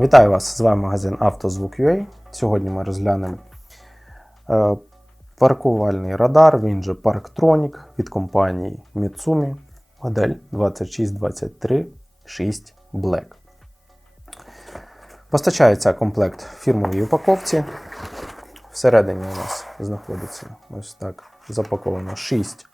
Вітаю вас! З вами магазин «Автозвук.UA». Сьогодні ми розглянемо е, паркувальний радар, він же Parktronic від компанії Mitsumi, модель 26236 Black. Постачається комплект в фірмовій упаковці. Всередині у нас знаходиться ось так запаковано 6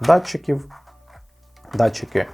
датчиків. Датчики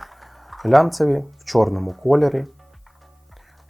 глянцеві в чорному кольорі.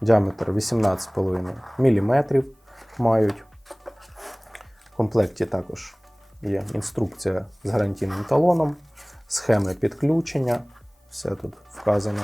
Діаметр 18,5 мм мають. В комплекті також є інструкція з гарантійним талоном, схеми підключення. Все тут вказано.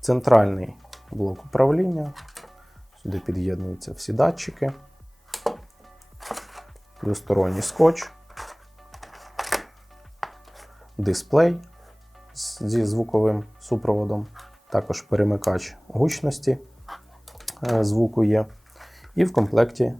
Центральний блок управління. Сюди під'єднуються всі датчики. Двосторонній скотч. Дисплей зі звуковим супроводом. Також перемикач гучності е, звуку є. І в комплекті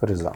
фреза.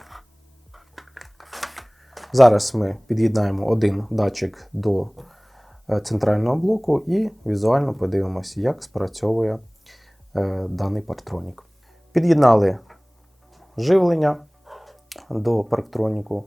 Зараз ми під'єднаємо один датчик до е, центрального блоку і візуально подивимося, як спрацьовує е, даний парктронік. Під'єднали живлення до парктроніку.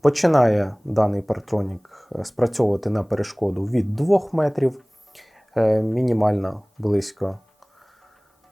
Починає даний парктронік спрацьовувати на перешкоду від 2 метрів. Е, Мінімальна близько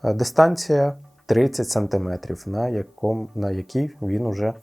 е, дистанція 30 см, на, яком, на якій він уже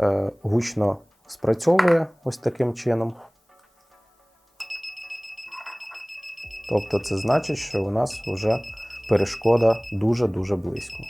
е, гучно спрацьовує ось таким чином. Тобто це значить, що у нас вже перешкода дуже-дуже близько.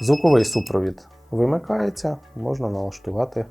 Звуковий супровід вимикається, можна налаштувати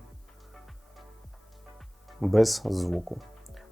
без звуку.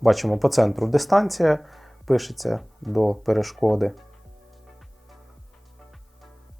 Бачимо по центру дистанція пишеться до перешкоди,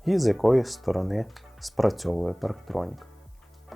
і з якої сторони спрацьовує парктронік.